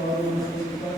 تعلیم سلسلہ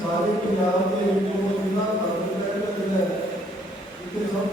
سارے سب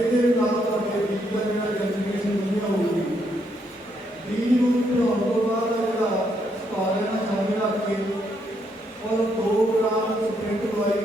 ਇਹਦੇ ਨਾਲ ਤੁਹਾਡੇ ਬੀਜ ਦਾ ਜਿਹੜਾ ਜਨਮ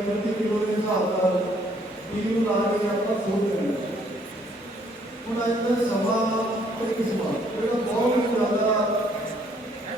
کرتی کہ وہ انسان دار دیگر دار کے آپ پر سوچ رہے ہیں انہوں نے اندر سوا اور قسمہ پھر وہ بہت ہی زیادہ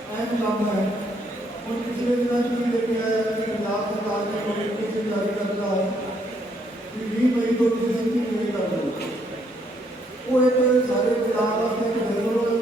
اہم کام ہے ان پچھلے دن آج بھی لے کے آیا ہے کہ پنجاب سرکار کے لوگ ایک سے جاری کرتا ہے کہ بھی مئی کو کسی سے نہیں کر رہا وہ ایک سارے پنجاب واسطے کے ضرور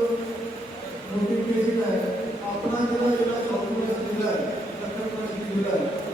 نوٹیفکیشن ہے اپنا جگہ جگہ سافٹ ویئر ضلع ہے دکن پرست ضلع ہے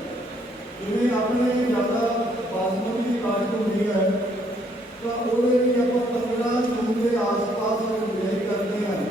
ਇਹ ਆਪਣੇ ਜ਼ਿਆਦਾ ਬਾਸਮਤੀ ਕਾਰਜ ਹੁੰਦੀ ਹੈ, ਤਾਂ ਉਹਦੇ ਲਈ ਆਪਾਂ 15 ਜੂਨ ਦੇ ਆਸ-ਪਾਸ ਨਿਰਣੇ ਕਰਦੇ ਹਾਂ।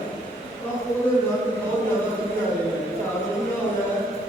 ਤਾਂ ਉਹਦੇ ਲੱਗ ਬਹੁਤ ਜ਼ਿਆਦਾ ਕੀ ਆ ਰਿਹਾ ਝਾੜ ਵਧੀਆ ਹੋ ਰਿਹਾ ਹੈ।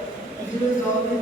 ਜਿਵੇਂ ਸਾਹਿਬ ਨੇ